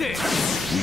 Right there!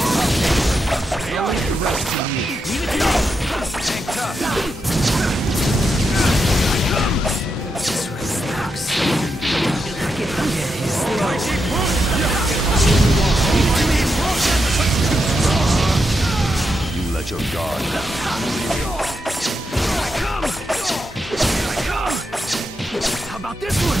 This one?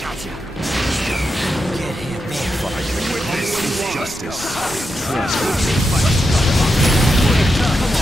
Gotcha. Get him there. This is justice. I'm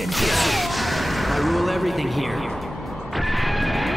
I rule everything here.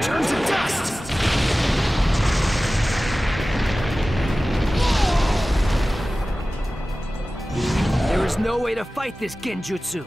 Turn to dust! There is no way to fight this Genjutsu.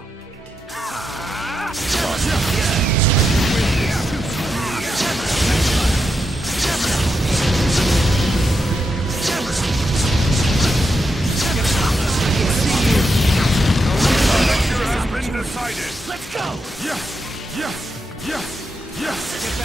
Victor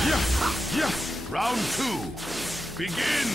Yeah! Yeah! Yeah! Round two! Begin!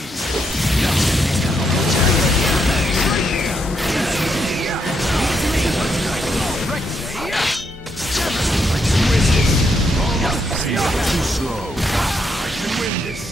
Too slow. I can win this!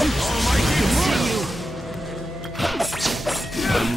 Almighty One! I'm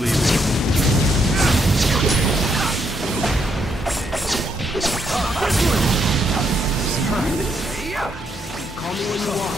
Call me when you want.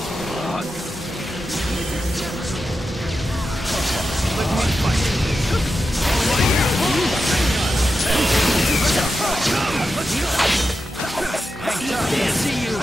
You.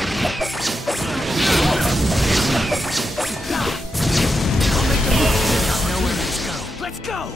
Let's go!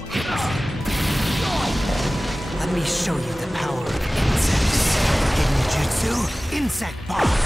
Let me show you the power of insects. Genjutsu Insect Bomb.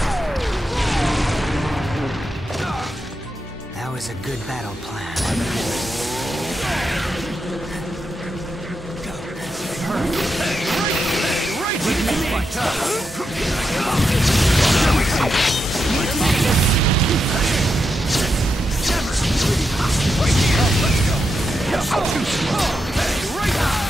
Was a good battle plan.